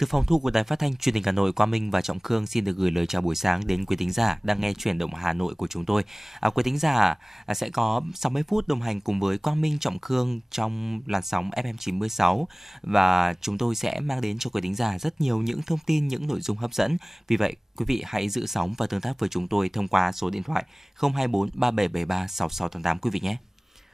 Từ phòng thu của Đài Phát thanh Truyền hình Hà Nội, Quang Minh và Trọng Khương xin được gửi lời chào buổi sáng đến quý thính giả đang nghe chuyển động Hà Nội của chúng tôi. À, quý thính giả à, sẽ có 60 phút đồng hành cùng với Quang Minh Trọng Khương trong làn sóng FM 96 và chúng tôi sẽ mang đến cho quý thính giả rất nhiều những thông tin, những nội dung hấp dẫn. Vì vậy, quý vị hãy giữ sóng và tương tác với chúng tôi thông qua số điện thoại 024 3773 6688 quý vị nhé.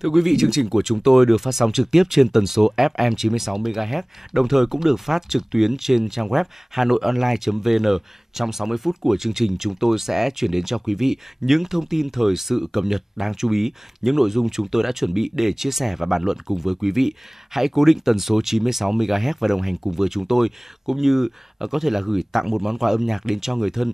Thưa quý vị, chương trình của chúng tôi được phát sóng trực tiếp trên tần số FM 96 MHz, đồng thời cũng được phát trực tuyến trên trang web hanoionline.vn. Trong 60 phút của chương trình, chúng tôi sẽ chuyển đến cho quý vị những thông tin thời sự cập nhật đáng chú ý, những nội dung chúng tôi đã chuẩn bị để chia sẻ và bàn luận cùng với quý vị. Hãy cố định tần số 96 MHz và đồng hành cùng với chúng tôi, cũng như ờ, có thể là gửi tặng một món quà âm nhạc đến cho người thân,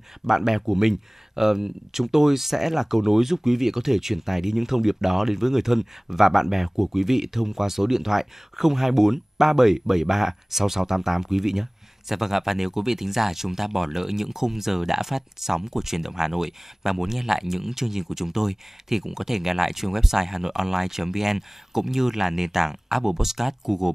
bạn bè của mình. Uh, chúng tôi sẽ là cầu nối giúp quý vị có thể truyền tải đi những thông điệp đó đến với người thân và bạn bè của quý vị thông qua số điện thoại 024 3773 6688 quý vị nhé. Dạ vâng ạ, và nếu quý vị thính giả chúng ta bỏ lỡ những khung giờ đã phát sóng của truyền động Hà Nội và muốn nghe lại những chương trình của chúng tôi thì cũng có thể nghe lại trên website hanoionline.vn cũng như là nền tảng Apple Podcast, Google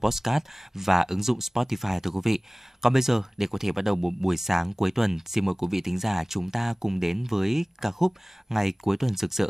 Podcast và ứng dụng Spotify thưa quý vị. Còn bây giờ để có thể bắt đầu một buổi sáng cuối tuần, xin mời quý vị thính giả chúng ta cùng đến với ca khúc Ngày cuối tuần rực rỡ,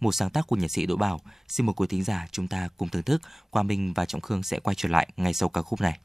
một sáng tác của nhạc sĩ Đỗ Bảo. Xin mời quý thính giả chúng ta cùng thưởng thức. Quang Minh và Trọng Khương sẽ quay trở lại ngay sau ca khúc này.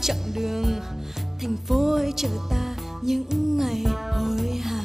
Chặng đường. Thành phố ơi, chờ ta những ngày hối hả.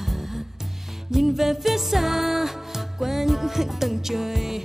Nhìn về phía xa, qua những tầng trời,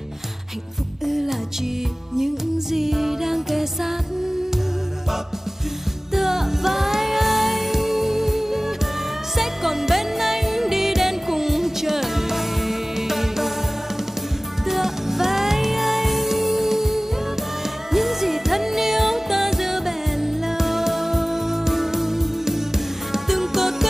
hạnh phúc ư là chỉ những gì đang cần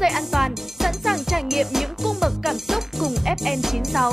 dây an toàn, sẵn sàng trải nghiệm những cung bậc cảm xúc cùng FN96.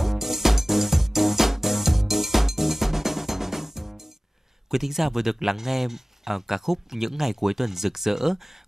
Quý thính giả vừa được lắng nghe uh, ca khúc Những ngày cuối tuần rực rỡ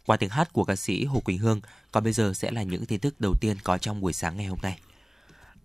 qua tiếng hát của ca sĩ Hồ Quỳnh Hương. Còn bây giờ sẽ là những tin tức đầu tiên có trong buổi sáng ngày hôm nay.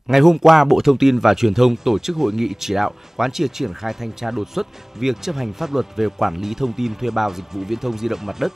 Ngày hôm qua, Bộ Thông tin và Truyền thông tổ chức hội nghị chỉ đạo quán triệt triển khai thanh tra đột xuất việc chấp hành pháp luật về quản lý thông tin thuê bao dịch vụ viễn thông di động mặt đất.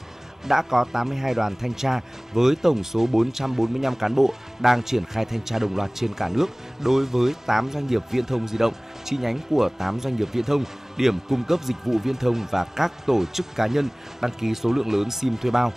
Đã có 82 đoàn thanh tra với tổng số 445 cán bộ đang triển khai thanh tra đồng loạt trên cả nước đối với 8 doanh nghiệp viễn thông di động, chi nhánh của 8 doanh nghiệp viễn thông, điểm cung cấp dịch vụ viễn thông và các tổ chức cá nhân đăng ký số lượng lớn SIM thuê bao.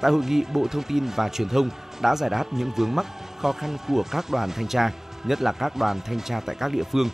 Tại hội nghị, Bộ Thông tin và Truyền thông đã giải đáp những vướng mắc, khó khăn của các đoàn thanh tra, nhất là các đoàn thanh tra tại các địa phương.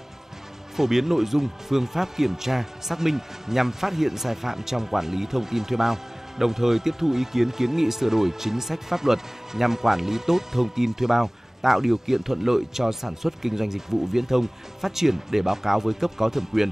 Phổ biến nội dung, phương pháp kiểm tra, xác minh nhằm phát hiện sai phạm trong quản lý thông tin thuê bao, đồng thời tiếp thu ý kiến kiến nghị sửa đổi chính sách pháp luật nhằm quản lý tốt thông tin thuê bao, tạo điều kiện thuận lợi cho sản xuất kinh doanh dịch vụ viễn thông phát triển để báo cáo với cấp có thẩm quyền.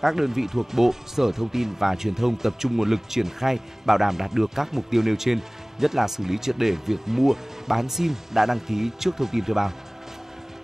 Các đơn vị thuộc Bộ, Sở Thông tin và Truyền thông tập trung nguồn lực triển khai bảo đảm đạt được các mục tiêu nêu trên, nhất là xử lý triệt để việc mua, bán SIM đã đăng ký trước thông tin thuê bao.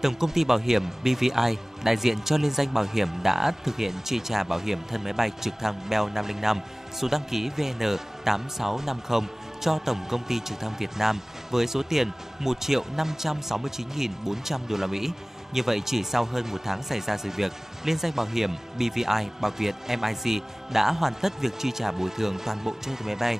Tổng công ty bảo hiểm BVI, đại diện cho liên danh bảo hiểm đã thực hiện chi trả bảo hiểm thân máy bay trực thăng Bell 505 số đăng ký VN 8650 cho Tổng công ty trực thăng Việt Nam với số tiền 1 triệu 569.400 đô la Mỹ. Như vậy, chỉ sau hơn một tháng xảy ra sự việc, liên danh bảo hiểm BVI Bảo Việt MIG đã hoàn tất việc chi trả bồi thường toàn bộ cho máy bay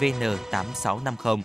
VN8650.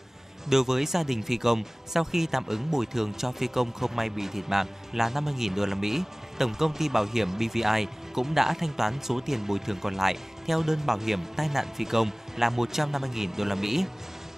Đối với gia đình phi công, sau khi tạm ứng bồi thường cho phi công không may bị thiệt mạng là 50.000 đô la Mỹ, Tổng công ty bảo hiểm BVI cũng đã thanh toán số tiền bồi thường còn lại theo đơn bảo hiểm tai nạn phi công là 150.000 đô la Mỹ.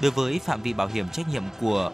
Đối với phạm vi bảo hiểm trách nhiệm của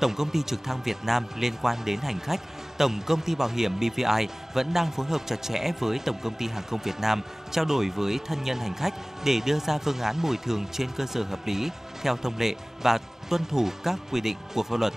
Tổng công ty trực thăng Việt Nam liên quan đến hành khách, Tổng công ty bảo hiểm BVI vẫn đang phối hợp chặt chẽ với Tổng công ty hàng không Việt Nam, trao đổi với thân nhân hành khách để đưa ra phương án bồi thường trên cơ sở hợp lý, theo thông lệ và tuân thủ các quy định của pháp luật.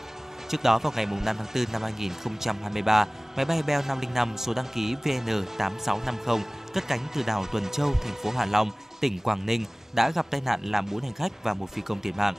Trước đó vào ngày 5 tháng 4 năm 2023, máy bay Bell 505 số đăng ký VN8650 cất cánh từ đảo Tuần Châu, thành phố Hạ Long, tỉnh Quảng Ninh đã gặp tai nạn làm 4 hành khách và một phi công thiệt mạng.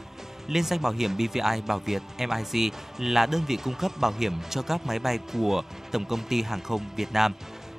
Liên danh bảo hiểm BVI Bảo Việt MIG là đơn vị cung cấp bảo hiểm cho các máy bay của Tổng công ty Hàng không Việt Nam.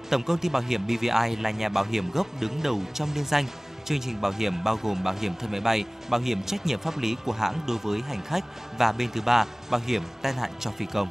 Tổng công ty bảo hiểm BVI là nhà bảo hiểm gốc đứng đầu trong liên danh. Chương trình bảo hiểm bao gồm bảo hiểm thân máy bay, bảo hiểm trách nhiệm pháp lý của hãng đối với hành khách và bên thứ ba, bảo hiểm tai nạn cho phi công.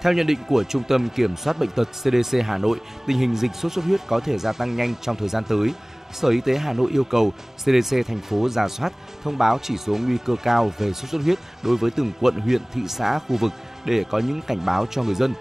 Theo nhận định của Trung tâm Kiểm soát Bệnh tật CDC Hà Nội, tình hình dịch sốt xuất huyết có thể gia tăng nhanh trong thời gian tới. Sở Y tế Hà Nội yêu cầu CDC thành phố giả soát, thông báo chỉ số nguy cơ cao về sốt xuất huyết đối với từng quận, huyện, thị xã, khu vực để có những cảnh báo cho người dân.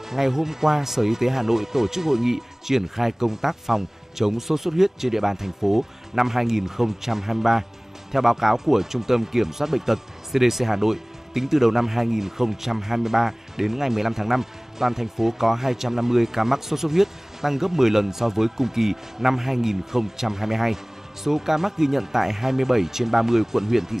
Ngày hôm qua, Sở Y tế Hà Nội tổ chức hội nghị triển khai công tác phòng, chống sốt xuất huyết trên địa bàn thành phố năm 2023. Theo báo cáo của Trung tâm Kiểm soát bệnh tật CDC Hà Nội, tính từ đầu năm 2023 đến ngày 15 tháng 5, toàn thành phố có 250 ca mắc sốt xuất huyết, tăng gấp 10 lần so với cùng kỳ năm 2022. Số ca mắc ghi nhận tại 27 trên 30 quận huyện thị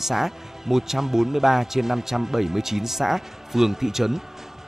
xã, 143 trên 579 xã, phường thị trấn.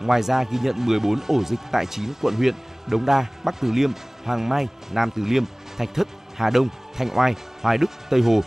Ngoài ra ghi nhận 14 ổ dịch tại 9 quận huyện Đống Đa, Bắc Từ Liêm, Hoàng Mai, Nam Từ Liêm, Thạch Thất, Hà Đông, Thanh Oai, Hoài Đức, Tây Hồ.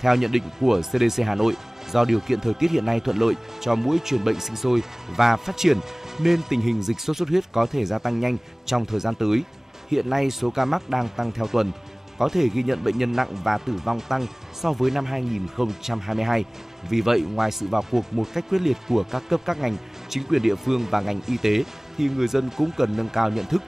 Theo nhận định của CDC Hà Nội, do điều kiện thời tiết hiện nay thuận lợi cho mũi truyền bệnh sinh sôi và phát triển nên tình hình dịch sốt xuất huyết có thể gia tăng nhanh trong thời gian tới. Hiện nay số ca mắc đang tăng theo tuần, có thể ghi nhận bệnh nhân nặng và tử vong tăng so với năm 2022. Vì vậy, ngoài sự vào cuộc một cách quyết liệt của các cấp các ngành, chính quyền địa phương và ngành y tế thì người dân cũng cần nâng cao nhận thức,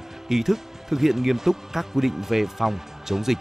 ý thức, thực hiện nghiêm túc các quy định về phòng chống dịch.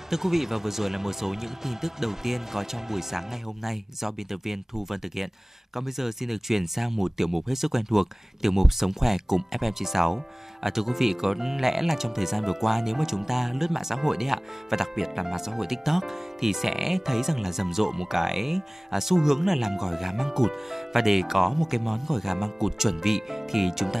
Thưa quý vị và vừa rồi là một số những tin tức đầu tiên có trong buổi sáng ngày hôm nay do biên tập viên Thu Vân thực hiện. Còn bây giờ xin được chuyển sang một tiểu mục hết sức quen thuộc, tiểu mục Sống khỏe cùng FM96. À, thưa quý vị, có lẽ là trong thời gian vừa qua nếu mà chúng ta lướt mạng xã hội đấy ạ, và đặc biệt là mạng xã hội TikTok thì sẽ thấy rằng là rầm rộ một cái à, xu hướng là làm gỏi gà măng cụt. Và để có một cái món gỏi gà măng cụt chuẩn vị thì chúng ta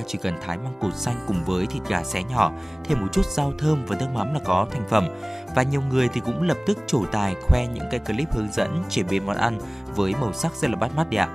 chỉ cần thái măng cụt xanh cùng với thịt gà xé nhỏ, thêm một chút rau thơm và nước mắm là có thành phẩm. Và nhiều người thì cũng lập tức trổ tài khoe những cái clip hướng dẫn, chế biến món ăn với màu sắc rất là bắt mắt đấy ạ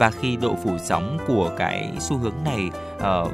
và khi độ phủ sóng của cái xu hướng này uh,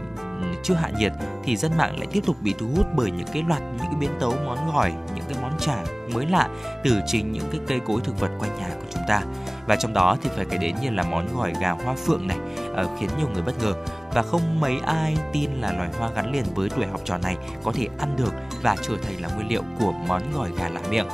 chưa hạ nhiệt thì dân mạng lại tiếp tục bị thu hút bởi những cái loạt những cái biến tấu món gỏi những cái món chả mới lạ từ chính những cái cây cối thực vật quanh nhà của chúng ta. Và trong đó thì phải kể đến như là món gỏi gà hoa phượng này uh, khiến nhiều người bất ngờ. Và không mấy ai tin là loài hoa gắn liền với tuổi học trò này có thể ăn được và trở thành là nguyên liệu của món gỏi gà lạ miệng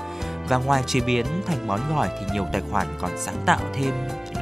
và ngoài chế biến thành món gỏi thì nhiều tài khoản còn sáng tạo thêm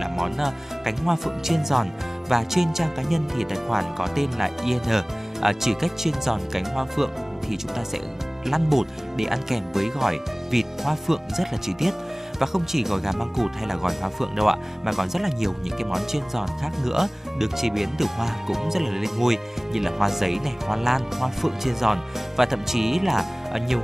là món uh, cánh hoa phượng chiên giòn. Và trên trang cá nhân thì tài khoản có tên là IN à, ờ, chỉ cách chiên giòn cánh hoa phượng thì chúng ta sẽ lăn bột để ăn kèm với gỏi vịt hoa phượng rất là chi tiết. Và không chỉ gỏi gà măng cụt hay là gỏi hoa phượng đâu ạ mà còn rất là nhiều những cái món chiên giòn khác nữa được chế biến từ hoa cũng rất là lên ngôi như là hoa giấy này hoa lan hoa phượng chiên giòn. Và thậm chí là ờ, nhiều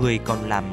người còn làm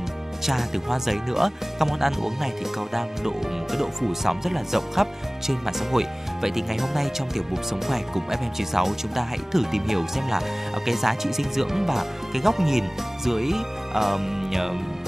trà từ hoa giấy nữa. Các món ăn uống này thì có đang độ cái độ phủ sóng rất là rộng khắp trên mạng xã hội. Vậy thì ngày hôm nay trong tiểu mục sống khỏe cùng FM96 chúng ta hãy thử tìm hiểu xem là ờ, cái giá trị dinh dưỡng và cái góc nhìn dưới uh,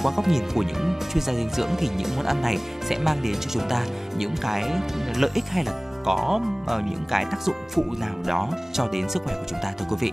qua góc nhìn của những chuyên gia dinh dưỡng thì những món ăn này sẽ mang đến cho chúng ta những cái lợi ích hay là có uh, những cái tác dụng phụ nào đó cho đến sức khỏe của chúng ta thưa quý vị.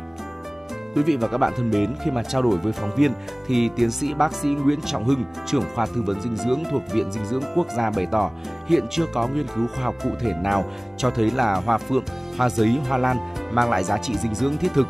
Quý vị và các bạn thân mến, khi mà trao đổi với phóng viên thì tiến sĩ bác sĩ Nguyễn Trọng Hưng, trưởng khoa tư vấn dinh dưỡng thuộc Viện Dinh dưỡng Quốc gia bày tỏ hiện chưa có nghiên cứu khoa học cụ thể nào cho thấy là hoa phượng, hoa giấy, hoa lan mang lại giá trị dinh dưỡng thiết thực.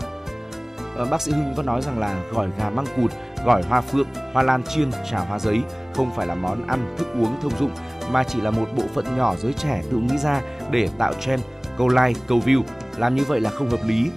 Ờ, bác sĩ Hưng có nói rằng là gỏi gà măng cụt, gỏi hoa phượng, hoa lan chiên, trà hoa giấy không phải là món ăn thức uống thông dụng mà chỉ là một bộ phận nhỏ giới trẻ tự nghĩ ra để tạo trend, câu like, câu view. Làm như vậy là không hợp lý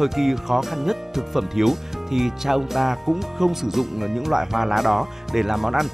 thời kỳ khó khăn nhất thực phẩm thiếu thì cha ông ta cũng không sử dụng những loại hoa lá đó để làm món ăn.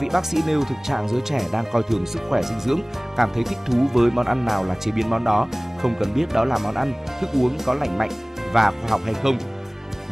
Vị bác sĩ nêu thực trạng giới trẻ đang coi thường sức khỏe dinh dưỡng, cảm thấy thích thú với món ăn nào là chế biến món đó, không cần biết đó là món ăn, thức uống có lành mạnh và khoa học hay không.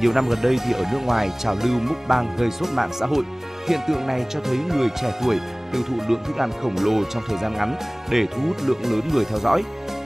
Nhiều năm gần đây thì ở nước ngoài trào lưu mukbang gây sốt mạng xã hội. Hiện tượng này cho thấy người trẻ tuổi tiêu thụ lượng thức ăn khổng lồ trong thời gian ngắn để thu hút lượng lớn người theo dõi.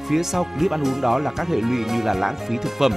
Phía sau clip ăn uống đó là các hệ lụy như là lãng phí thực phẩm,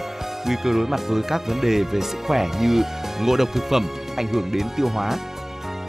nguy cơ đối mặt với các vấn đề về sức khỏe như ngộ độc thực phẩm, ảnh hưởng đến tiêu hóa.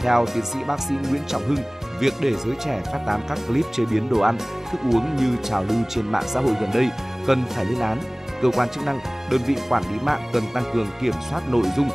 Theo tiến sĩ bác sĩ Nguyễn Trọng Hưng, việc để giới trẻ phát tán các clip chế biến đồ ăn, thức uống như trào lưu trên mạng xã hội gần đây cần phải lên án. Cơ quan chức năng, đơn vị quản lý mạng cần tăng cường kiểm soát nội dung,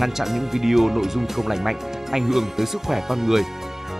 ngăn chặn những video nội dung không lành mạnh, ảnh hưởng tới sức khỏe con người.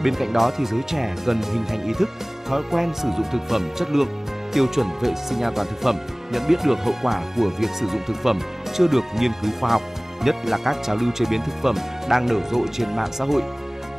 Bên cạnh đó thì giới trẻ cần hình thành ý thức, thói quen sử dụng thực phẩm chất lượng, tiêu chuẩn vệ sinh an toàn thực phẩm nhận biết được hậu quả của việc sử dụng thực phẩm chưa được nghiên cứu khoa học, nhất là các trào lưu chế biến thực phẩm đang nở rộ trên mạng xã hội.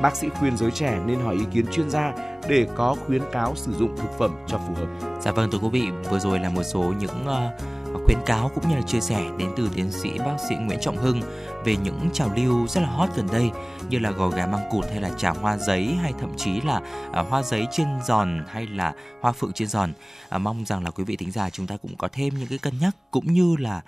Bác sĩ khuyên giới trẻ nên hỏi ý kiến chuyên gia để có khuyến cáo sử dụng thực phẩm cho phù hợp. Dạ vâng thưa quý vị, vừa rồi là một số những uh, khuyến cáo cũng như là chia sẻ đến từ tiến sĩ bác sĩ Nguyễn Trọng Hưng về những trào lưu rất là hot gần đây như là gò gà măng cụt hay là trà hoa giấy hay thậm chí là à, hoa giấy trên giòn hay là hoa phượng trên giòn. À, mong rằng là quý vị thính giả chúng ta cũng có thêm những cái cân nhắc cũng như là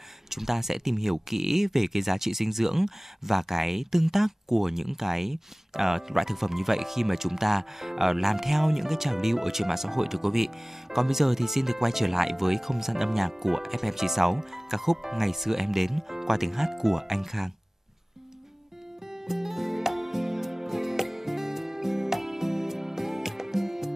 chúng ta sẽ tìm hiểu kỹ về cái giá trị dinh dưỡng và cái tương tác của những cái uh, loại thực phẩm như vậy khi mà chúng ta uh, làm theo những cái trào lưu ở trên mạng xã hội thưa quý vị. Còn bây giờ thì xin được quay trở lại với không gian âm nhạc của FM96, ca khúc Ngày xưa em đến qua tiếng hát của anh Khang.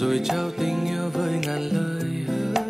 rồi trao tình yêu với ngàn lời hứa.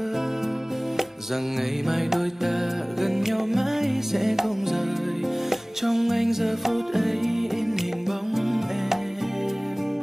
Rằng ngày mai đôi ta gần nhau mãi sẽ không rời. Trong anh giờ phút ấy, in hình bóng em.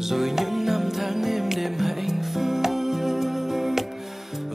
Rồi những năm tháng êm đêm hạnh phúc.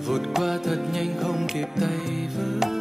Vượt qua thật nhanh không kịp tay với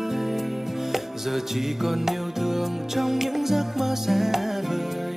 giờ chỉ còn yêu thương trong những giấc mơ xa vời.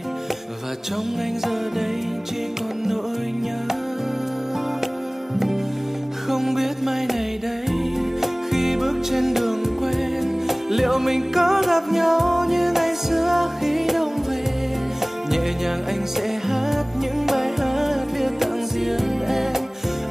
Và trong anh giờ đây chỉ còn nỗi nhớ mai này đây. Khi bước trên đường quen liệu mình có gặp nhau như ngày xưa khi đông về? Nhẹ nhàng anh sẽ hát những bài hát đưa tặng riêng em.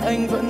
Anh vẫn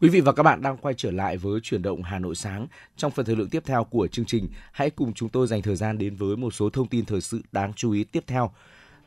Quý vị và các bạn đang quay trở lại với chuyển động Hà Nội sáng. Trong phần thời lượng tiếp theo của chương trình, hãy cùng chúng tôi dành thời gian đến với một số thông tin thời sự đáng chú ý tiếp theo.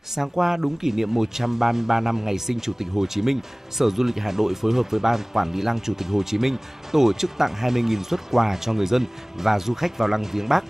Sáng qua, đúng kỷ niệm 133 năm ngày sinh Chủ tịch Hồ Chí Minh, Sở Du lịch Hà Nội phối hợp với Ban Quản lý Lăng Chủ tịch Hồ Chí Minh tổ chức tặng 20.000 xuất quà cho người dân và du khách vào Lăng Viếng Bắc.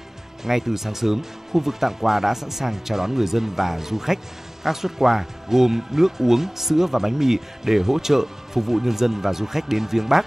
Ngay từ sáng sớm, khu vực tặng quà đã sẵn sàng chào đón người dân và du khách. Các xuất quà gồm nước uống, sữa và bánh mì để hỗ trợ phục vụ nhân dân và du khách đến viếng Bắc.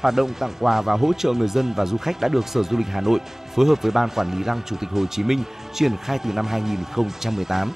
Hoạt động tặng quà và hỗ trợ người dân và du khách đã được Sở Du lịch Hà Nội phối hợp với Ban Quản lý Lăng Chủ tịch Hồ Chí Minh triển khai từ năm 2018.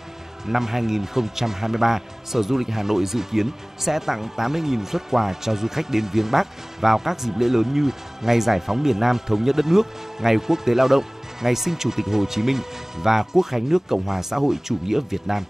Năm 2023, Sở Du lịch Hà Nội dự kiến sẽ tặng 80.000 xuất quà cho du khách đến viếng Bắc vào các dịp lễ lớn như Ngày Giải phóng miền Nam thống nhất đất nước, Ngày Quốc tế Lao động, Ngày sinh Chủ tịch Hồ Chí Minh và Quốc khánh nước Cộng hòa xã hội chủ nghĩa Việt Nam.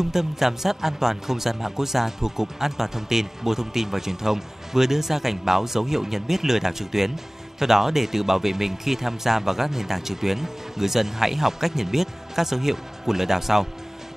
Trung tâm Giám sát An toàn Không gian mạng quốc gia thuộc Cục An toàn Thông tin, Bộ Thông tin và Truyền thông vừa đưa ra cảnh báo dấu hiệu nhận biết lừa đảo trực tuyến. Theo đó, để tự bảo vệ mình khi tham gia vào các nền tảng trực tuyến, người dân hãy học cách nhận biết các dấu hiệu của lừa đảo sau.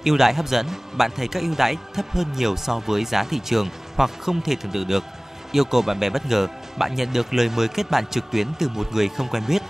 Ưu đãi hấp dẫn, bạn thấy các ưu đãi thấp hơn nhiều so với giá thị trường hoặc không thể tưởng tượng được. Yêu cầu bạn bè bất ngờ, bạn nhận được lời mời kết bạn trực tuyến từ một người không quen biết.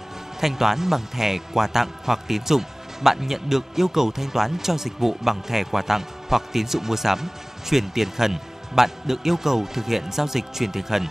Thanh toán bằng thẻ quà tặng hoặc tín dụng bạn nhận được yêu cầu thanh toán cho dịch vụ bằng thẻ quà tặng hoặc tín dụng mua sắm, chuyển tiền khẩn, bạn được yêu cầu thực hiện giao dịch chuyển tiền khẩn.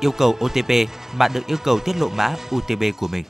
Yêu cầu OTP, bạn được yêu cầu tiết lộ mã OTP của mình.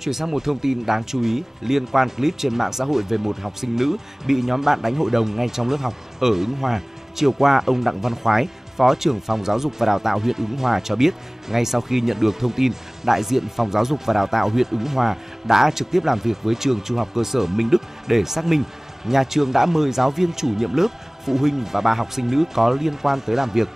Chuyển sang một thông tin đáng chú ý liên quan clip trên mạng xã hội về một học sinh nữ bị nhóm bạn đánh hội đồng ngay trong lớp học ở Ứng Hòa. Chiều qua, ông Đặng Văn Khoái, Phó trưởng phòng giáo dục và đào tạo huyện Ứng Hòa cho biết, ngay sau khi nhận được thông tin, đại diện phòng giáo dục và đào tạo huyện Ứng Hòa đã trực tiếp làm việc với trường trung học cơ sở Minh Đức để xác minh. Nhà trường đã mời giáo viên chủ nhiệm lớp, phụ huynh và ba học sinh nữ có liên quan tới làm việc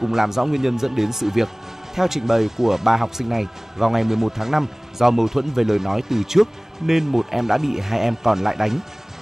cùng làm rõ nguyên nhân dẫn đến sự việc. Theo trình bày của ba học sinh này, vào ngày 11 tháng 5, do mâu thuẫn về lời nói từ trước nên một em đã bị hai em còn lại đánh.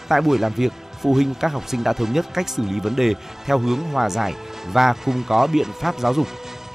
Tại buổi làm việc, phụ huynh các học sinh đã thống nhất cách xử lý vấn đề theo hướng hòa giải và cùng có biện pháp giáo dục.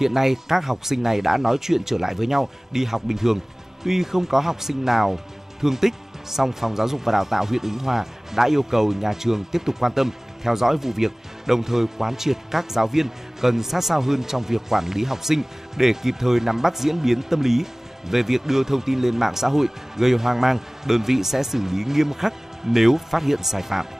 Hiện nay các học sinh này đã nói chuyện trở lại với nhau đi học bình thường. Tuy không có học sinh nào thương tích, song phòng giáo dục và đào tạo huyện Ứng Hòa đã yêu cầu nhà trường tiếp tục quan tâm, theo dõi vụ việc, đồng thời quán triệt các giáo viên cần sát sao hơn trong việc quản lý học sinh để kịp thời nắm bắt diễn biến tâm lý. Về việc đưa thông tin lên mạng xã hội gây hoang mang, đơn vị sẽ xử lý nghiêm khắc nếu phát hiện sai phạm.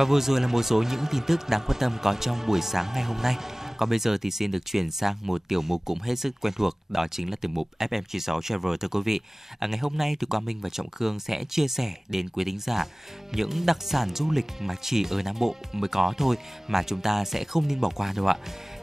Và vừa rồi là một số những tin tức đáng quan tâm có trong buổi sáng ngày hôm nay. Còn bây giờ thì xin được chuyển sang một tiểu mục cũng hết sức quen thuộc, đó chính là tiểu mục FM96 Travel thưa quý vị. À, ngày hôm nay thì Quang Minh và Trọng Khương sẽ chia sẻ đến quý thính giả những đặc sản du lịch mà chỉ ở Nam Bộ mới có thôi mà chúng ta sẽ không nên bỏ qua đâu ạ.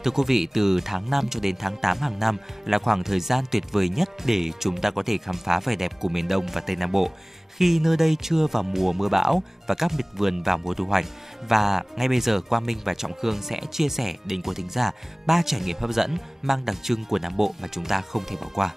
Thưa quý vị, từ tháng 5 cho đến tháng 8 hàng năm là khoảng thời gian tuyệt vời nhất để chúng ta có thể khám phá vẻ đẹp của miền Đông và Tây Nam Bộ khi nơi đây chưa vào mùa mưa bão và các miệt vườn vào mùa thu hoạch. Và ngay bây giờ Quang Minh và Trọng Khương sẽ chia sẻ đến quý thính giả ba trải nghiệm hấp dẫn mang đặc trưng của Nam Bộ mà chúng ta không thể bỏ qua.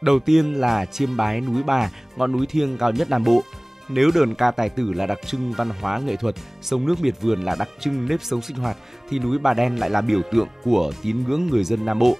Đầu tiên là chiêm bái núi Bà, ngọn núi thiêng cao nhất Nam Bộ. Nếu đờn ca tài tử là đặc trưng văn hóa nghệ thuật, sông nước miệt vườn là đặc trưng nếp sống sinh hoạt, thì núi Bà Đen lại là biểu tượng của tín ngưỡng người dân Nam Bộ.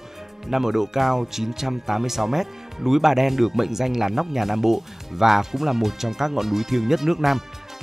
Nằm ở độ cao 986 m, núi Bà Đen được mệnh danh là nóc nhà Nam Bộ và cũng là một trong các ngọn núi thiêng nhất nước Nam.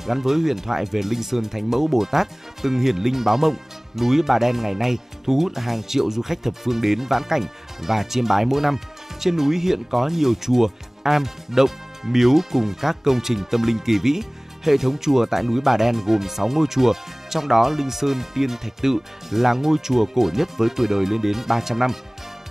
Gắn với huyền thoại về Linh Sơn Thánh Mẫu Bồ Tát từng hiển linh báo mộng, núi Bà Đen ngày nay thu hút hàng triệu du khách thập phương đến vãn cảnh và chiêm bái mỗi năm. Trên núi hiện có nhiều chùa, am, động, miếu cùng các công trình tâm linh kỳ vĩ. Hệ thống chùa tại núi Bà Đen gồm 6 ngôi chùa, trong đó Linh Sơn Tiên Thạch Tự là ngôi chùa cổ nhất với tuổi đời lên đến 300 năm.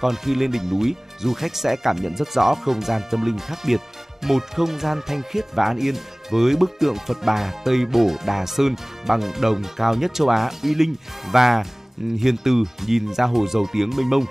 Còn khi lên đỉnh núi, du khách sẽ cảm nhận rất rõ không gian tâm linh khác biệt, một không gian thanh khiết và an yên với bức tượng Phật Bà Tây Bổ Đà Sơn bằng đồng cao nhất châu Á uy linh và ừ, hiền từ nhìn ra hồ dầu tiếng mênh mông.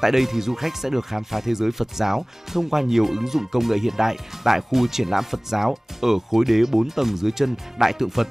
Tại đây thì du khách sẽ được khám phá thế giới Phật giáo thông qua nhiều ứng dụng công nghệ hiện đại tại khu triển lãm Phật giáo ở khối đế 4 tầng dưới chân Đại tượng Phật.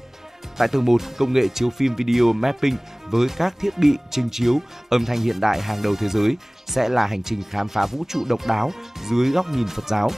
Tại tầng 1, công nghệ chiếu phim video mapping với các thiết bị trình chiếu âm thanh hiện đại hàng đầu thế giới sẽ là hành trình khám phá vũ trụ độc đáo dưới góc nhìn Phật giáo.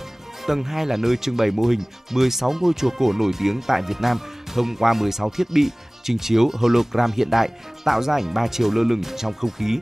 Tầng 2 là nơi trưng bày mô hình 16 ngôi chùa cổ nổi tiếng tại Việt Nam thông qua 16 thiết bị trình chiếu hologram hiện đại, tạo ra ảnh ba chiều lơ lửng trong không khí.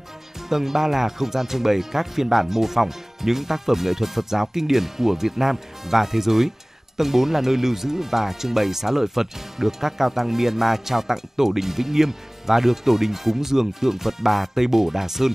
Tầng 3 là không gian trưng bày các phiên bản mô phỏng những tác phẩm nghệ thuật Phật giáo kinh điển của Việt Nam và thế giới. Tầng 4 là nơi lưu giữ và trưng bày xá lợi Phật được các cao tăng Myanmar trao tặng Tổ đình Vĩnh Nghiêm và được Tổ đình cúng dường tượng Phật Bà Tây Bổ Đà Sơn.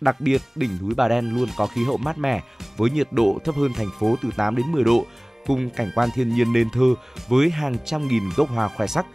Đặc biệt, đỉnh núi Bà Đen luôn có khí hậu mát mẻ với nhiệt độ thấp hơn thành phố từ 8 đến 10 độ, cùng cảnh quan thiên nhiên nên thơ với hàng trăm nghìn gốc hoa khoe sắc.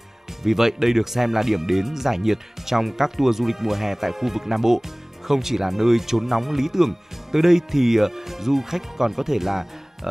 Vì vậy, đây được xem là điểm đến giải nhiệt trong các tour du lịch mùa hè tại khu vực Nam Bộ. Không chỉ là nơi trốn nóng lý tưởng, tới đây thì uh, du khách còn có thể là uh,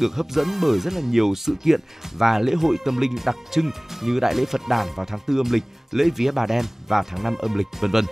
được hấp dẫn bởi rất là nhiều sự kiện và lễ hội tâm linh đặc trưng như đại lễ Phật đản vào tháng 4 âm lịch, lễ vía Bà Đen vào tháng 5 âm lịch vân vân.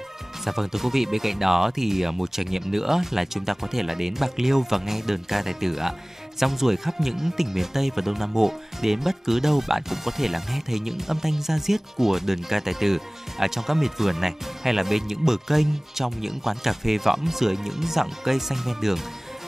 Dạ vâng thưa quý vị, bên cạnh đó thì à, một trải nghiệm nữa là chúng ta có thể là đến Bạc Liêu và nghe đơn ca tài tử ạ. Rong ruổi khắp những tỉnh miền Tây và Đông Nam Bộ, đến bất cứ đâu bạn cũng có thể là nghe thấy những âm thanh da diết của đơn ca tài tử ở trong các miệt vườn này, hay là bên những bờ kênh, trong những quán cà phê võng dưới những rặng cây xanh ven đường.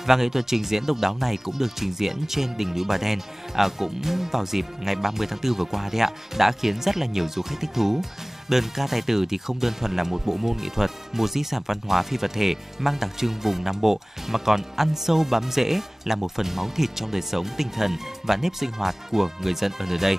Và nghệ thuật trình diễn độc đáo này cũng được trình diễn trên đỉnh núi Bà Đen à, cũng vào dịp ngày 30 tháng 4 vừa qua đấy ạ, đã khiến rất là nhiều du khách thích thú. đơn ca tài tử thì không đơn thuần là một bộ môn nghệ thuật, một di sản văn hóa phi vật thể mang đặc trưng vùng Nam Bộ mà còn ăn sâu bám rễ là một phần máu thịt trong đời sống tinh thần và nếp sinh hoạt của người dân ở nơi đây.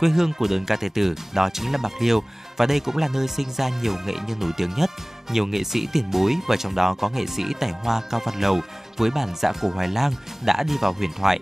Quê hương của đơn ca tài tử đó chính là Bạc Liêu và đây cũng là nơi sinh ra nhiều nghệ nhân nổi tiếng nhất, nhiều nghệ sĩ tiền bối và trong đó có nghệ sĩ tài hoa Cao Văn Lầu với bản dạ cổ Hoài Lang đã đi vào huyền thoại.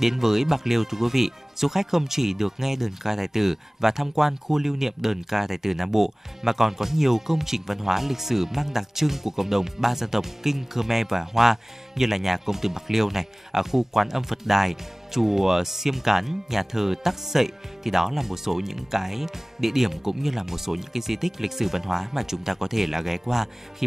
Đến với Bạc Liêu thưa quý vị, du khách không chỉ được nghe đờn ca tài tử và tham quan khu lưu niệm đờn ca tài tử Nam Bộ, mà còn có nhiều công trình văn hóa lịch sử mang đặc trưng của cộng đồng ba dân tộc Kinh, Khmer và Hoa như là nhà công tử Bạc Liêu này, ở khu quán âm Phật Đài, chùa Siêm Cán, nhà thờ Tắc Sậy thì đó là một số những cái địa điểm cũng như là một số những cái di tích lịch sử văn hóa mà chúng ta có thể là ghé qua khi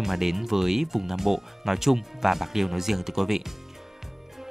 mà đến với vùng Nam Bộ nói chung và Bạc Liêu nói riêng thưa quý vị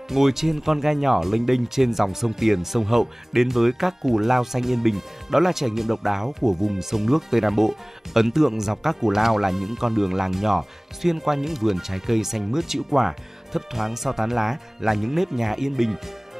ngồi trên con ghe nhỏ lênh đênh trên dòng sông Tiền, sông Hậu đến với các cù lao xanh yên bình, đó là trải nghiệm độc đáo của vùng sông nước Tây Nam Bộ. Ấn tượng dọc các cù lao là những con đường làng nhỏ xuyên qua những vườn trái cây xanh mướt chịu quả, thấp thoáng sau tán lá là những nếp nhà yên bình.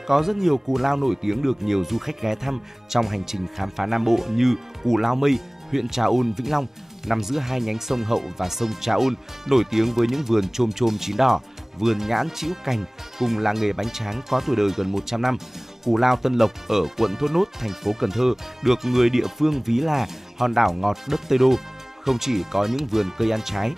Có rất nhiều cù lao nổi tiếng được nhiều du khách ghé thăm trong hành trình khám phá Nam Bộ như cù lao Mây, huyện Trà Ôn, Vĩnh Long, nằm giữa hai nhánh sông Hậu và sông Trà Ôn, nổi tiếng với những vườn chôm chôm chín đỏ, vườn nhãn chĩu cành cùng làng nghề bánh tráng có tuổi đời gần 100 năm. Cù Lao Tân Lộc ở quận Thốt Nốt, thành phố Cần Thơ được người địa phương ví là hòn đảo ngọt đất Tây Đô. Không chỉ có những vườn cây ăn trái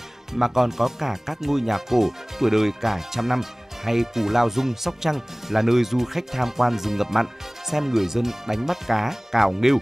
mà còn có cả các ngôi nhà cổ tuổi đời cả trăm năm hay Cù Lao Dung, Sóc Trăng là nơi du khách tham quan rừng ngập mặn, xem người dân đánh bắt cá, cào nghêu.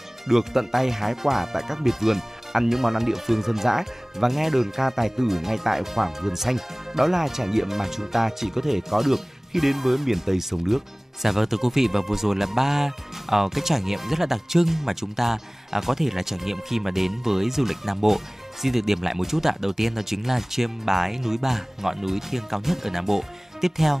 Được tận tay hái quả tại các biệt vườn, ăn những món ăn địa phương dân dã và nghe đờn ca tài tử ngay tại khoảng vườn xanh. Đó là trải nghiệm mà chúng ta chỉ có thể có được khi đến với miền Tây sông nước. Dạ vâng thưa quý vị và vừa rồi là ba uh, cái trải nghiệm rất là đặc trưng mà chúng ta uh, có thể là trải nghiệm khi mà đến với du lịch Nam Bộ. Xin được điểm lại một chút ạ. Đầu tiên đó chính là chiêm bái núi Bà, ngọn núi thiêng cao nhất ở Nam Bộ. Tiếp theo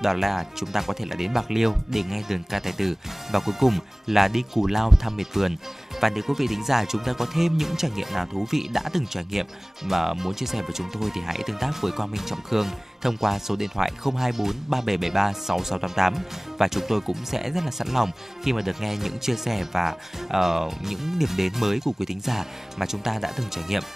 đó là chúng ta có thể là đến Bạc Liêu để nghe đờn ca tài tử và cuối cùng là đi Cù Lao thăm miệt vườn. Và nếu quý vị thính giả chúng ta có thêm những trải nghiệm nào thú vị đã từng trải nghiệm mà muốn chia sẻ với chúng tôi thì hãy tương tác với Quang Minh Trọng Khương thông qua số điện thoại 024 3773 6688 và chúng tôi cũng sẽ rất là sẵn lòng khi mà được nghe những chia sẻ và uh, những điểm đến mới của quý thính giả mà chúng ta đã từng trải nghiệm.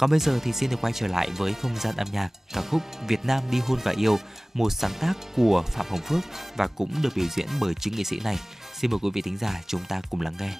Còn bây giờ thì xin được quay trở lại với không gian âm nhạc ca khúc Việt Nam đi hôn và yêu, một sáng tác của Phạm Hồng Phước và cũng được biểu diễn bởi chính nghệ sĩ này. Xin mời quý vị thính giả chúng ta cùng lắng nghe.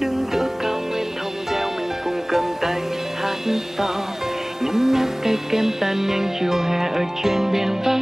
đứng giữa cao nguyên thông gieo mình cùng cầm tay hát to nhấm nháp cây kem tan nhanh chiều hè ở trên biển vắng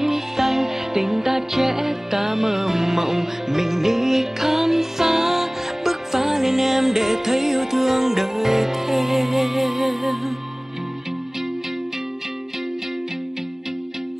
tình ta trẻ ta mơ mộng. Mình đi khám phá, bước phá lên em để thấy yêu thương đời thêm.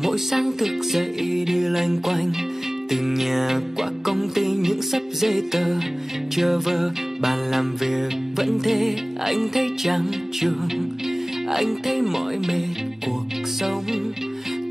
Mỗi sáng thức dậy đi loanh quanh, từ nhà qua công ty những sắp giấy tờ. Chờ vơ bàn làm việc, vẫn thế, anh thấy trắng trường anh thấy mỏi mệt cuộc sống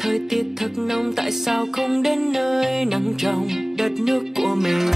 thời tiết thật nóng, tại sao không đến nơi nắng trong đất nước của mình?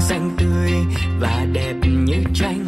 Xanh tươi và đẹp như tranh.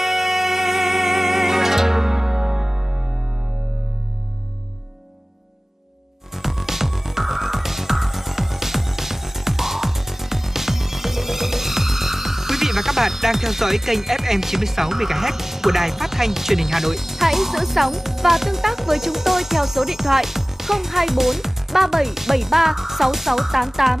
Dõi kênh FM 96 MHz của đài phát thanh truyền hình Hà Nội. Hãy giữ sóng và tương tác với chúng tôi theo số điện thoại 024 3773 6688.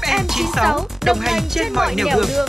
FM 96 đồng hành trên mọi nẻo đường.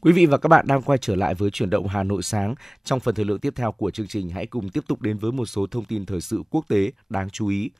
Quý vị và các bạn đang quay trở lại với chuyển động Hà Nội sáng. Trong phần thời lượng tiếp theo của chương trình, hãy cùng tiếp tục đến với một số thông tin thời sự quốc tế đáng chú ý.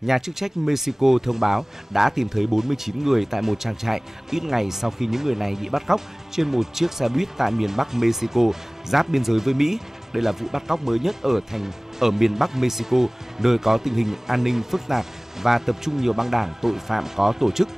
Nhà chức trách Mexico thông báo đã tìm thấy 49 người tại một trang trại ít ngày sau khi những người này bị bắt cóc trên một chiếc xe buýt tại miền Bắc Mexico, giáp biên giới với Mỹ. Đây là vụ bắt cóc mới nhất ở thành ở miền Bắc Mexico, nơi có tình hình an ninh phức tạp và tập trung nhiều băng đảng tội phạm có tổ chức.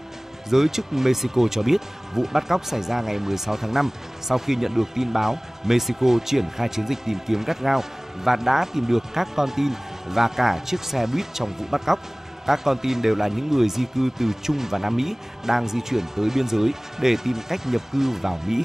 Giới chức Mexico cho biết vụ bắt cóc xảy ra ngày 16 tháng 5 sau khi nhận được tin báo Mexico triển khai chiến dịch tìm kiếm gắt gao và đã tìm được các con tin và cả chiếc xe buýt trong vụ bắt cóc. Các con tin đều là những người di cư từ Trung và Nam Mỹ đang di chuyển tới biên giới để tìm cách nhập cư vào Mỹ.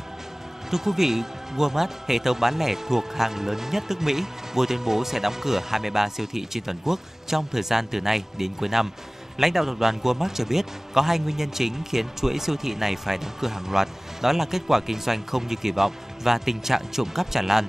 Thưa quý vị, Walmart, hệ thống bán lẻ thuộc hàng lớn nhất nước Mỹ, vừa tuyên bố sẽ đóng cửa 23 siêu thị trên toàn quốc trong thời gian từ nay đến cuối năm. Lãnh đạo tập đoàn Walmart cho biết có hai nguyên nhân chính khiến chuỗi siêu thị này phải đóng cửa hàng loạt, đó là kết quả kinh doanh không như kỳ vọng và tình trạng trộm cắp tràn lan.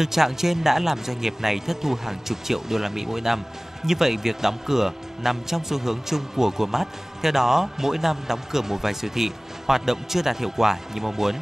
Thực trạng trên đã làm doanh nghiệp này thất thu hàng chục triệu đô la Mỹ mỗi năm. Như vậy, việc đóng cửa nằm trong xu hướng chung của Walmart. Theo đó, mỗi năm đóng cửa một vài siêu thị, hoạt động chưa đạt hiệu quả như mong muốn.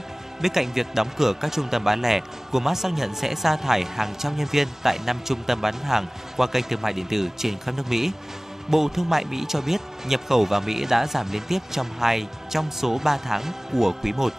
Bên cạnh việc đóng cửa các trung tâm bán lẻ, Walmart xác nhận sẽ sa thải hàng trăm nhân viên tại 5 trung tâm bán hàng qua kênh thương mại điện tử trên khắp nước Mỹ. Bộ Thương mại Mỹ cho biết nhập khẩu vào Mỹ đã giảm liên tiếp trong hai trong số 3 tháng của quý 1,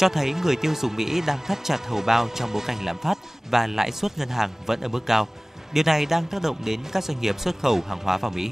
cho thấy người tiêu dùng Mỹ đang thắt chặt hầu bao trong bối cảnh lạm phát và lãi suất ngân hàng vẫn ở mức cao. Điều này đang tác động đến các doanh nghiệp xuất khẩu hàng hóa vào Mỹ.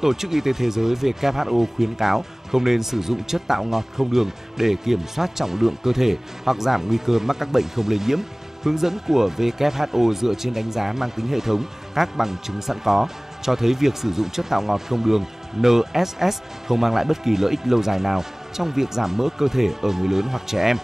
Tổ chức Y tế Thế giới WHO khuyến cáo không nên sử dụng chất tạo ngọt không đường để kiểm soát trọng lượng cơ thể hoặc giảm nguy cơ mắc các bệnh không lây nhiễm. Hướng dẫn của WHO dựa trên đánh giá mang tính hệ thống, các bằng chứng sẵn có, cho thấy việc sử dụng chất tạo ngọt không đường NSS không mang lại bất kỳ lợi ích lâu dài nào trong việc giảm mỡ cơ thể ở người lớn hoặc trẻ em.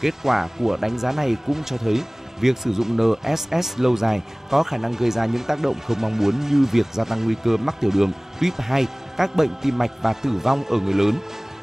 Kết quả của đánh giá này cũng cho thấy việc sử dụng NSS lâu dài có khả năng gây ra những tác động không mong muốn như việc gia tăng nguy cơ mắc tiểu đường, tuyếp 2, các bệnh tim mạch và tử vong ở người lớn.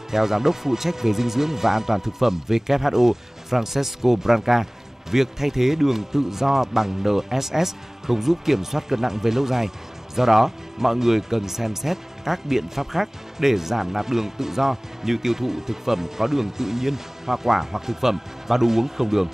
Theo giám đốc phụ trách về dinh dưỡng và an toàn thực phẩm WHO Francesco Branca, việc thay thế đường tự do bằng NSS không giúp kiểm soát cân nặng về lâu dài. Do đó, mọi người cần xem xét các biện pháp khác để giảm nạp đường tự do như tiêu thụ thực phẩm có đường tự nhiên, hoa quả hoặc thực phẩm và đồ uống không đường.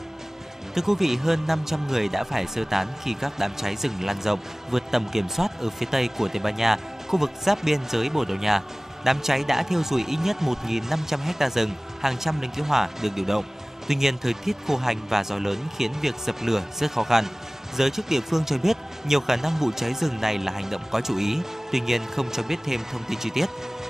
Thưa quý vị, hơn 500 người đã phải sơ tán khi các đám cháy rừng lan rộng vượt tầm kiểm soát ở phía tây của Tây Ban Nha, khu vực giáp biên giới Bồ Đào Nha. Đám cháy đã thiêu rụi ít nhất 1.500 hecta rừng, hàng trăm lính cứu hỏa được điều động. Tuy nhiên, thời tiết khô hành và gió lớn khiến việc dập lửa rất khó khăn. Giới chức địa phương cho biết nhiều khả năng vụ cháy rừng này là hành động có chủ ý, tuy nhiên không cho biết thêm thông tin chi tiết.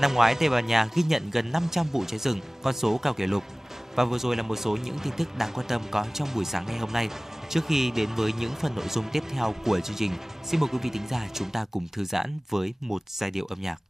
Năm ngoái, Tây Ban Nha ghi nhận gần 500 vụ cháy rừng, con số cao kỷ lục. Và vừa rồi là một số những tin tức đáng quan tâm có trong buổi sáng ngày hôm nay. Trước khi đến với những phần nội dung tiếp theo của chương trình, xin mời quý vị thính giả chúng ta cùng thư giãn với một giai điệu âm nhạc.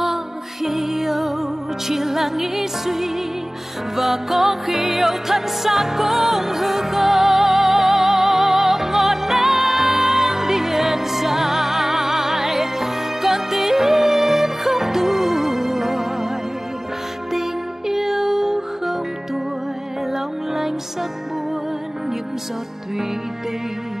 ôm sắc buồn những giọt thủy tinh.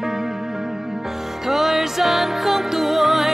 Thời gian không tuổi,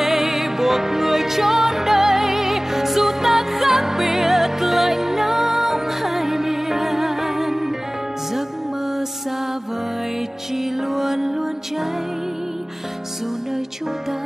buộc người trốn đây, dù ta khác biệt lạnh nóng hai miền. Giấc mơ xa vời chỉ luôn luôn cháy, dù nơi chúng ta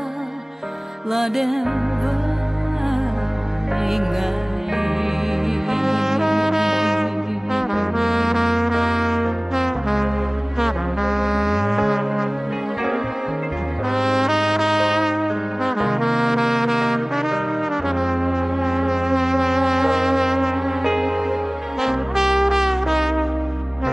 là đêm với ngày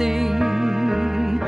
tình.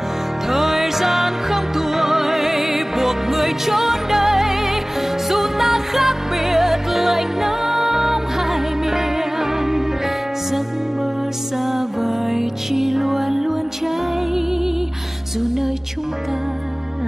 Thời gian không tuổi, buộc người trốn đây dù ta khác biệt, lạnh nóng hai miền giấc mơ xa vời, chỉ luôn luôn cháy. Dù nơi chúng ta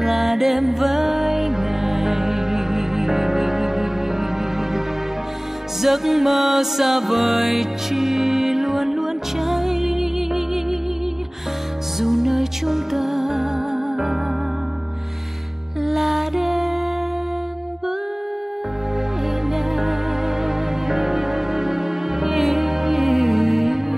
là đêm với ngày. Giấc mơ xa vời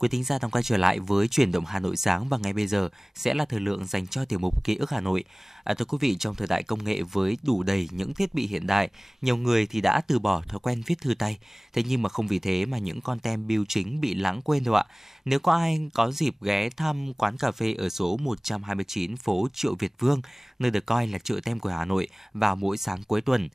Quý thính giả đang quay trở lại với chuyển động Hà Nội sáng và ngay bây giờ sẽ là thời lượng dành cho tiểu mục ký ức Hà Nội. À, thưa quý vị, trong thời đại công nghệ với đủ đầy những thiết bị hiện đại, nhiều người thì đã từ bỏ thói quen viết thư tay. Thế nhưng mà không vì thế mà những con tem bưu chính bị lãng quên đâu ạ. Nếu có ai có dịp ghé thăm quán cà phê ở số 129 phố Triệu Việt Vương, nơi được coi là chợ tem của Hà Nội vào mỗi sáng cuối tuần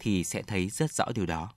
thì sẽ thấy rất rõ điều đó.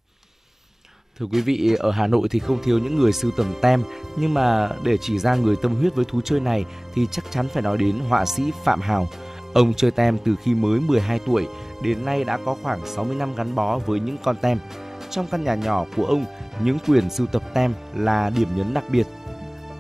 Thưa quý vị, ở Hà Nội thì không thiếu những người sưu tầm tem, nhưng mà để chỉ ra người tâm huyết với thú chơi này thì chắc chắn phải nói đến họa sĩ Phạm Hào. Ông chơi tem từ khi mới 12 tuổi, đến nay đã có khoảng 60 năm gắn bó với những con tem. Trong căn nhà nhỏ của ông, những quyển sưu tập tem là điểm nhấn đặc biệt.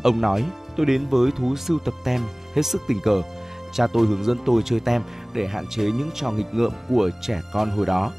Ông nói, tôi đến với thú sưu tập tem hết sức tình cờ. Cha tôi hướng dẫn tôi chơi tem để hạn chế những trò nghịch ngợm của trẻ con hồi đó.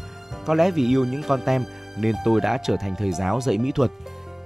Có lẽ vì yêu những con tem nên tôi đã trở thành thầy giáo dạy mỹ thuật.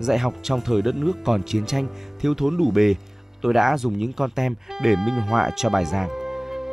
Dạy học trong thời đất nước còn chiến tranh, thiếu thốn đủ bề, tôi đã dùng những con tem để minh họa cho bài giảng.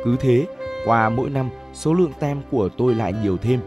Cứ thế, qua mỗi năm, số lượng tem của tôi lại nhiều thêm.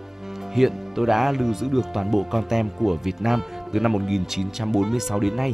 Hiện tôi đã lưu giữ được toàn bộ con tem của Việt Nam từ năm 1946 đến nay.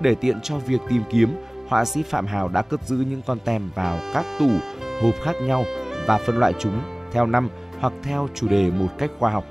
Để tiện cho việc tìm kiếm, họa sĩ Phạm Hào đã cất giữ những con tem vào các tủ, hộp khác nhau và phân loại chúng theo năm hoặc theo chủ đề một cách khoa học.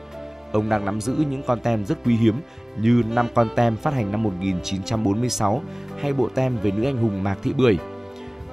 Ông đang nắm giữ những con tem rất quý hiếm như 5 con tem phát hành năm 1946 hay bộ tem về nữ anh hùng Mạc Thị Bưởi.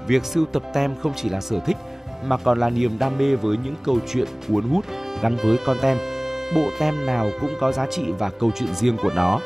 Việc sưu tập tem không chỉ là sở thích mà còn là niềm đam mê với những câu chuyện cuốn hút gắn với con tem. Bộ tem nào cũng có giá trị và câu chuyện riêng của nó,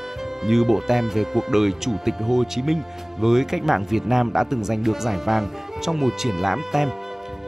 như bộ tem về cuộc đời Chủ tịch Hồ Chí Minh với cách mạng Việt Nam đã từng giành được giải vàng trong một triển lãm tem.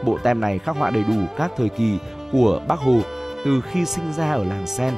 Bộ tem này khắc họa đầy đủ các thời kỳ của Bác Hồ từ khi sinh ra ở làng Sen,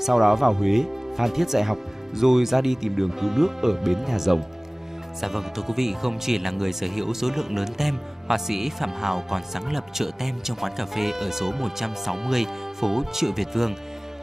sau đó vào Huế, Phan Thiết dạy học, rồi ra đi tìm đường cứu nước ở bến Nhà Rồng. Dạ vâng, thưa quý vị, không chỉ là người sở hữu số lượng lớn tem, họa sĩ Phạm Hào còn sáng lập chợ tem trong quán cà phê ở số 160 phố Triệu Việt Vương.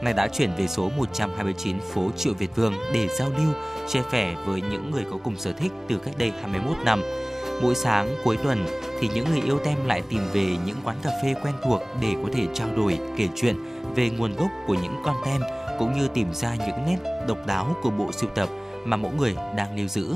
Này đã chuyển về số 129 phố Triệu Việt Vương để giao lưu, chia sẻ với những người có cùng sở thích từ cách đây 21 năm. Mỗi sáng cuối tuần thì những người yêu tem lại tìm về những quán cà phê quen thuộc để có thể trao đổi, kể chuyện về nguồn gốc của những con tem cũng như tìm ra những nét độc đáo của bộ sưu tập mà mỗi người đang lưu giữ.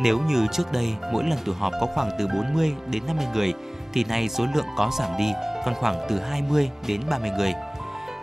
Nếu như trước đây mỗi lần tụ họp có khoảng từ 40 đến 50 người thì nay số lượng có giảm đi còn khoảng từ 20 đến 30 người.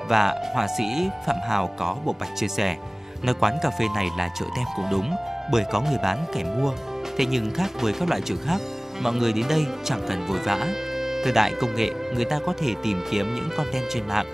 Và họa sĩ Phạm Hào có bộ bạch chia sẻ, nói quán cà phê này là chợ tem cũng đúng bởi có người bán kẻ mua. Thế nhưng khác với các loại chợ khác, mọi người đến đây chẳng cần vội vã. Thời đại công nghệ, người ta có thể tìm kiếm những con tem trên mạng,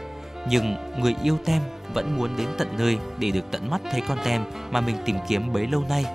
nhưng người yêu tem vẫn muốn đến tận nơi để được tận mắt thấy con tem mà mình tìm kiếm bấy lâu nay.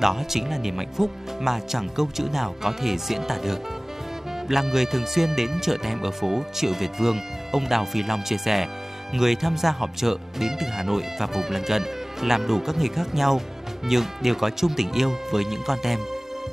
Đó chính là niềm hạnh phúc mà chẳng câu chữ nào có thể diễn tả được. Là người thường xuyên đến chợ tem ở phố Triệu Việt Vương, ông Đào Phi Long chia sẻ, người tham gia họp chợ đến từ Hà Nội và vùng lân cận, làm đủ các nghề khác nhau, nhưng đều có chung tình yêu với những con tem.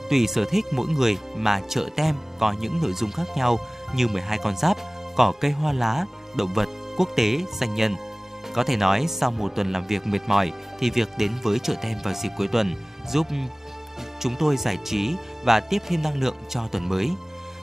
Tùy sở thích mỗi người mà chợ tem có những nội dung khác nhau như 12 con giáp, cỏ cây hoa lá, động vật, quốc tế, danh nhân. Có thể nói sau một tuần làm việc mệt mỏi thì việc đến với chợ tem vào dịp cuối tuần giúp chúng tôi giải trí và tiếp thêm năng lượng cho tuần mới.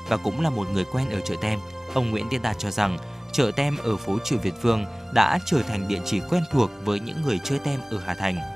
Và cũng là một người quen ở chợ tem, ông Nguyễn Tiên Đạt cho rằng chợ tem ở phố Triệu Việt Vương đã trở thành địa chỉ quen thuộc với những người chơi tem ở Hà Thành.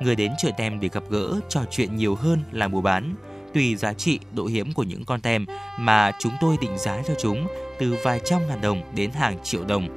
Người đến chợ tem để gặp gỡ, trò chuyện nhiều hơn là mua bán. Tùy giá trị, độ hiếm của những con tem mà chúng tôi định giá cho chúng từ vài trăm ngàn đồng đến hàng triệu đồng.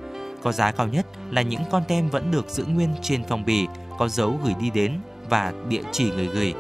Có giá cao nhất là những con tem vẫn được giữ nguyên trên phong bì, có dấu gửi đi đến và địa chỉ người gửi.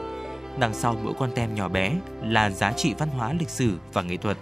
Đằng sau mỗi con tem nhỏ bé là giá trị văn hóa lịch sử và nghệ thuật.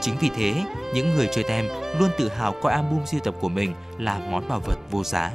Chính vì thế, những người chơi tem luôn tự hào coi album sưu tập của mình là món bảo vật vô giá.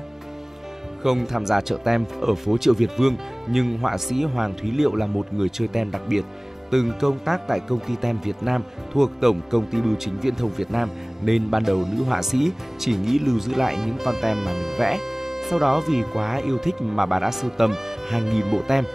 Không tham gia chợ tem ở phố Triệu Việt Vương, nhưng họa sĩ Hoàng Thúy Liệu là một người chơi tem đặc biệt. Từng công tác tại công ty tem Việt Nam thuộc Tổng Công ty Bưu chính Viễn thông Việt Nam nên ban đầu nữ họa sĩ chỉ nghĩ lưu giữ lại những con tem mà mình vẽ. Sau đó vì quá yêu thích mà bà đã sưu tầm hàng nghìn bộ tem.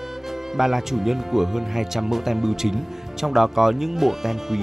Bà là chủ nhân của hơn 200 mẫu tem bưu chính, trong đó có những bộ tem quý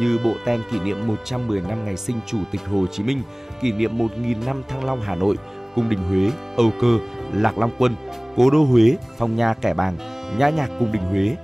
như bộ tem kỷ niệm 110 năm ngày sinh Chủ tịch Hồ Chí Minh, kỷ niệm 1.000 năm Thăng Long Hà Nội, Cung đình Huế, Âu Cơ, Lạc Long Quân, Cố đô Huế, Phong Nha Kẻ Bàng, Nhã nhạc Cung đình Huế.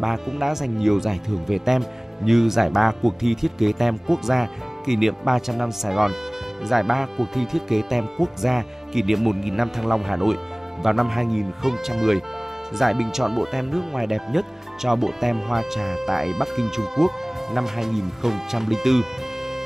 Bà cũng đã giành nhiều giải thưởng về tem như giải ba cuộc thi thiết kế tem quốc gia kỷ niệm 300 năm Sài Gòn, giải ba cuộc thi thiết kế tem quốc gia kỷ niệm 1.000 năm Thăng Long Hà Nội vào năm 2010, giải bình chọn bộ tem nước ngoài đẹp nhất cho bộ tem hoa trà tại Bắc Kinh Trung Quốc năm 2004.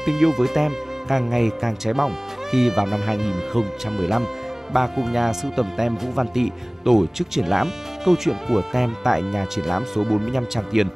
Tình yêu với tem càng ngày càng cháy bỏng khi vào năm 2015, bà cùng nhà sưu tầm tem Vũ Văn Tị tổ chức triển lãm câu chuyện của tem tại nhà triển lãm số 45 Tràng Tiền.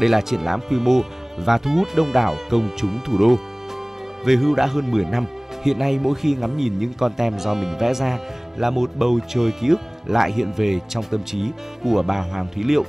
Đây là triển lãm quy mô và thu hút đông đảo công chúng thủ đô. Về hưu đã hơn 10 năm, hiện nay mỗi khi ngắm nhìn những con tem do mình vẽ ra là một bầu trời ký ức lại hiện về trong tâm trí của bà Hoàng Thúy Liệu.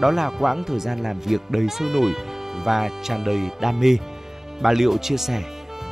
Đó là quãng thời gian làm việc đầy sôi nổi và tràn đầy đam mê. Bà Liệu chia sẻ,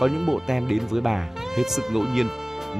có những bộ tem đến với bà hết sức ngẫu nhiên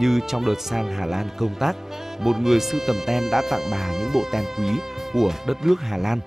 như trong đợt sang Hà Lan công tác, một người sưu tầm tem đã tặng bà những bộ tem quý của đất nước Hà Lan.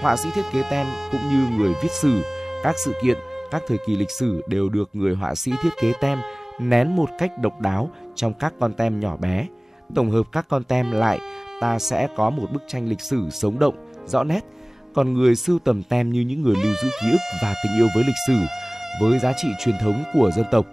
Họa sĩ thiết kế tem cũng như người viết sử, các sự kiện, các thời kỳ lịch sử đều được người họa sĩ thiết kế tem nén một cách độc đáo trong các con tem nhỏ bé. Tổng hợp các con tem lại, ta sẽ có một bức tranh lịch sử sống động, rõ nét. Còn người sưu tầm tem như những người lưu giữ ký ức và tình yêu với lịch sử, với giá trị truyền thống của dân tộc.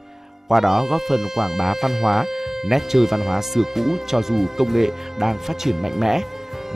Qua đó góp phần quảng bá văn hóa, nét chơi văn hóa xưa cũ cho dù công nghệ đang phát triển mạnh mẽ.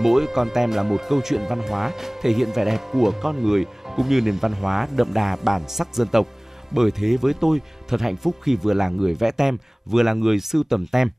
Mỗi con tem là một câu chuyện văn hóa thể hiện vẻ đẹp của con người cũng như nền văn hóa đậm đà bản sắc dân tộc. Bởi thế với tôi thật hạnh phúc khi vừa là người vẽ tem, vừa là người sưu tầm tem.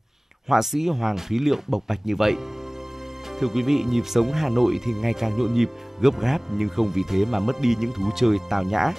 Họa sĩ Hoàng Thúy Liệu bộc bạch như vậy. Thưa quý vị, nhịp sống Hà Nội thì ngày càng nhộn nhịp, gấp gáp nhưng không vì thế mà mất đi những thú chơi tào nhã.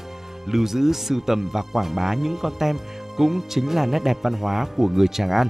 Lưu giữ, sưu tầm và quảng bá những con tem cũng chính là nét đẹp văn hóa của người Tràng An.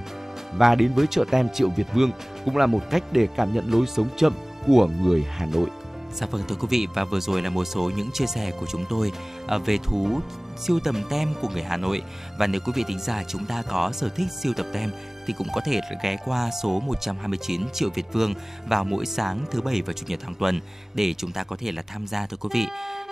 Và đến với chợ tem Triệu Việt Vương cũng là một cách để cảm nhận lối sống chậm của người Hà Nội. Dạ vâng thưa quý vị và vừa rồi là một số những chia sẻ của chúng tôi à, về thú siêu tầm tem của người Hà Nội và nếu quý vị tính ra chúng ta có sở thích siêu tập tem thì cũng có thể ghé qua số 129 Triệu Việt Vương vào mỗi sáng thứ bảy và chủ nhật hàng tuần để chúng ta có thể là tham gia thưa quý vị.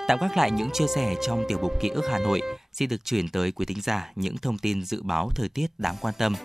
Tạm gác lại những chia sẻ trong tiểu mục ký ức Hà Nội, xin được chuyển tới quý thính giả những thông tin dự báo thời tiết đáng quan tâm.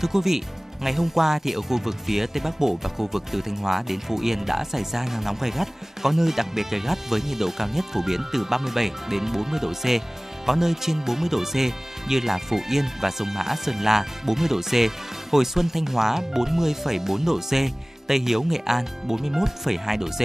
Thưa quý vị, Ngày hôm qua thì ở khu vực phía Tây Bắc Bộ và khu vực từ Thanh Hóa đến Phú Yên đã xảy ra nắng nóng gay gắt, có nơi đặc biệt gay gắt với nhiệt độ cao nhất phổ biến từ 37 đến 40 độ C, có nơi trên 40 độ C như là Phú Yên và sông Mã Sơn La 40 độ C, Hồi Xuân Thanh Hóa 40,4 độ C, Tây Hiếu Nghệ An 41,2 độ C.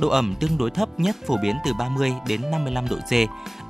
Độ ẩm tương đối thấp nhất phổ biến từ 30 đến 55 độ C.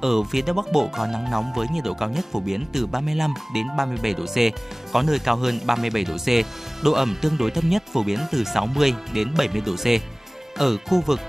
Ở phía Đông Bắc Bộ có nắng nóng với nhiệt độ cao nhất phổ biến từ 35 đến 37 độ C, có nơi cao hơn 37 độ C. Độ ẩm tương đối thấp nhất phổ biến từ 60 đến 70 độ C. Ở khu vực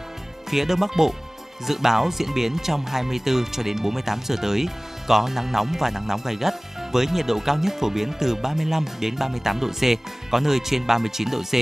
phía Đông Bắc Bộ, dự báo diễn biến trong 24 cho đến 48 giờ tới có nắng nóng và nắng nóng gay gắt với nhiệt độ cao nhất phổ biến từ 35 đến 38 độ C, có nơi trên 39 độ C,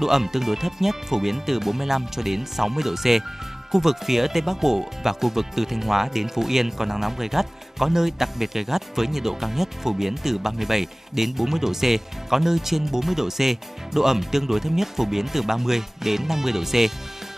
độ ẩm tương đối thấp nhất phổ biến từ 45 cho đến 60 độ C. Khu vực phía Tây Bắc Bộ và khu vực từ Thanh Hóa đến Phú Yên có nắng nóng gay gắt, có nơi đặc biệt gay gắt với nhiệt độ cao nhất phổ biến từ 37 đến 40 độ C, có nơi trên 40 độ C. Độ ẩm tương đối thấp nhất phổ biến từ 30 đến 50 độ C.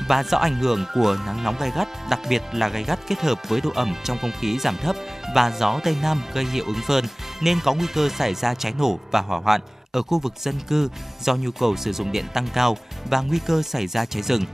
Và do ảnh hưởng của nắng nóng gay gắt, đặc biệt là gay gắt kết hợp với độ ẩm trong không khí giảm thấp và gió Tây Nam gây hiệu ứng phơn nên có nguy cơ xảy ra cháy nổ và hỏa hoạn ở khu vực dân cư do nhu cầu sử dụng điện tăng cao và nguy cơ xảy ra cháy rừng.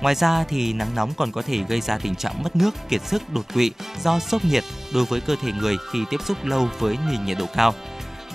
Ngoài ra thì nắng nóng còn có thể gây ra tình trạng mất nước, kiệt sức, đột quỵ do sốc nhiệt đối với cơ thể người khi tiếp xúc lâu với nền nhiệt độ cao.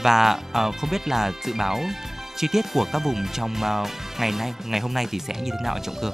Và à, không biết là dự báo chi tiết của các vùng trong uh, ngày nay ngày hôm nay thì sẽ như thế nào ở trọng cơ?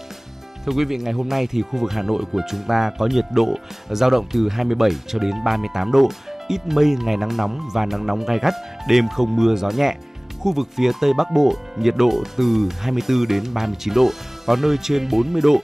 Thưa quý vị, ngày hôm nay thì khu vực Hà Nội của chúng ta có nhiệt độ dao động từ 27 cho đến 38 độ, ít mây, ngày nắng nóng và nắng nóng gai gắt, đêm không mưa gió nhẹ. Khu vực phía Tây Bắc Bộ, nhiệt độ từ 24 đến 39 độ, có nơi trên 40 độ.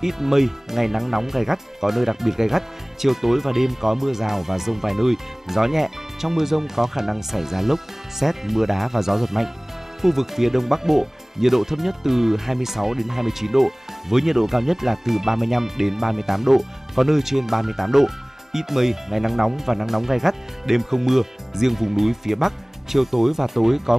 Ít mây, ngày nắng nóng gai gắt, có nơi đặc biệt gai gắt. Chiều tối và đêm có mưa rào và rông vài nơi, gió nhẹ. Trong mưa rông có khả năng xảy ra lốc, xét, mưa đá và gió giật mạnh. Khu vực phía Đông Bắc Bộ, nhiệt độ thấp nhất từ 26 đến 29 độ, với nhiệt độ cao nhất là từ 35 đến 38 độ, có nơi trên 38 độ. Ít mây, ngày nắng nóng và nắng nóng gai gắt, đêm không mưa, riêng vùng núi phía Bắc, chiều tối và tối có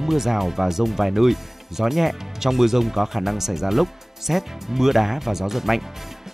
mưa rào và rông vài nơi, gió nhẹ, trong mưa rông có khả năng xảy ra lốc, xét, mưa đá và gió giật mạnh.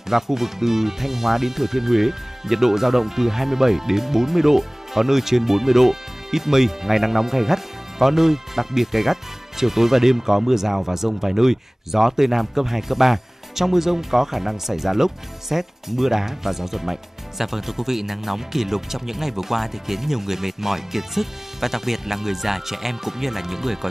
Và khu vực từ Thanh Hóa đến Thừa Thiên Huế, nhiệt độ dao động từ 27 đến 40 độ, có nơi trên 40 độ, ít mây, ngày nắng nóng gai gắt, có nơi đặc biệt gai gắt. Chiều tối và đêm có mưa rào và rông vài nơi, gió tây nam cấp 2 cấp 3. Trong mưa rông có khả năng xảy ra lốc, xét, mưa đá và gió giật mạnh. Dạ vâng thưa quý vị, nắng nóng kỷ lục trong những ngày vừa qua thì khiến nhiều người mệt mỏi, kiệt sức và đặc biệt là người già, trẻ em cũng như là những người có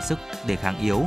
sức đề kháng yếu.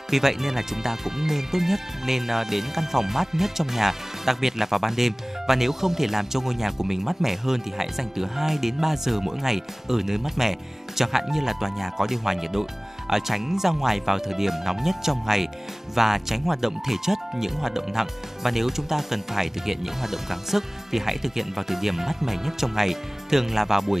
Vì vậy nên là chúng ta cũng nên tốt nhất nên ờ, đến căn phòng mát nhất trong nhà, đặc biệt là vào ban đêm. Và nếu không thể làm cho ngôi nhà của mình mát mẻ hơn thì hãy dành từ 2 đến 3 giờ mỗi ngày ở nơi mát mẻ, chẳng hạn như là tòa nhà có điều hòa nhiệt độ à, tránh ra ngoài vào thời điểm nóng nhất trong ngày và tránh hoạt động thể chất những hoạt động nặng. Và nếu chúng ta cần phải thực hiện những hoạt động gắng sức thì hãy thực hiện vào thời điểm mát mẻ nhất trong ngày thường là vào buổi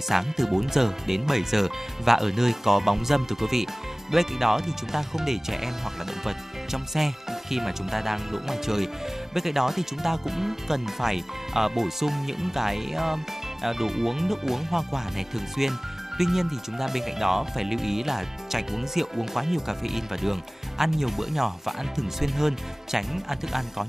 sáng từ 4 giờ đến 7 giờ và ở nơi có bóng dâm thưa quý vị bên cạnh đó thì chúng ta không để trẻ em hoặc là động vật trong xe khi mà chúng ta đang đỗ ngoài trời. Bên cạnh đó thì chúng ta cũng cần phải uh, bổ sung những cái uh, đồ uống nước uống hoa quả này thường xuyên. Tuy nhiên thì chúng ta bên cạnh đó phải lưu ý là tránh uống rượu, uống quá nhiều caffeine và đường, ăn nhiều bữa nhỏ và ăn thường xuyên hơn, tránh ăn thức ăn có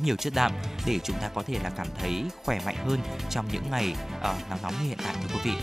nhiều chất đạm để chúng ta có thể là cảm thấy khỏe mạnh hơn trong những ngày uh, nắng nóng như hiện tại thưa quý vị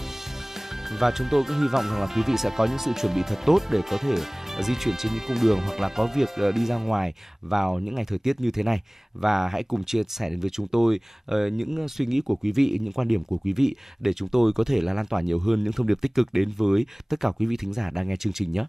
và chúng tôi cũng hy vọng rằng là quý vị sẽ có những sự chuẩn bị thật tốt để có thể di chuyển trên những cung đường hoặc là có việc ờ, đi ra ngoài vào những ngày thời tiết như thế này và hãy cùng chia sẻ đến với chúng tôi ờ, những ờ, suy nghĩ của quý vị, những quan điểm của quý vị để chúng tôi có thể là lan tỏa nhiều hơn những thông điệp tích cực đến với tất cả quý vị thính giả đang nghe chương trình nhé.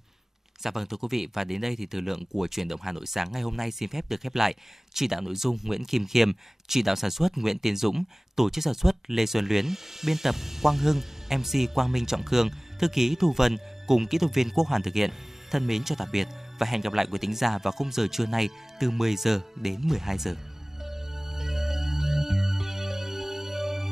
Dạ vâng thưa quý vị và đến đây thì thời lượng của chuyển động Hà Nội sáng ngày hôm nay xin phép được khép lại. Chỉ đạo nội dung Nguyễn Kim Khiêm, chỉ đạo sản xuất Nguyễn Tiến Dũng, tổ chức sản xuất Lê Xuân Luyến, biên tập Quang Hưng, MC Quang Minh Trọng Khương, thư ký Thu Vân cùng kỹ thuật viên Quốc Hoàn thực hiện. Thân mến chào tạm biệt và hẹn gặp lại quý tính giả vào khung giờ trưa nay từ 10 giờ đến 12 giờ.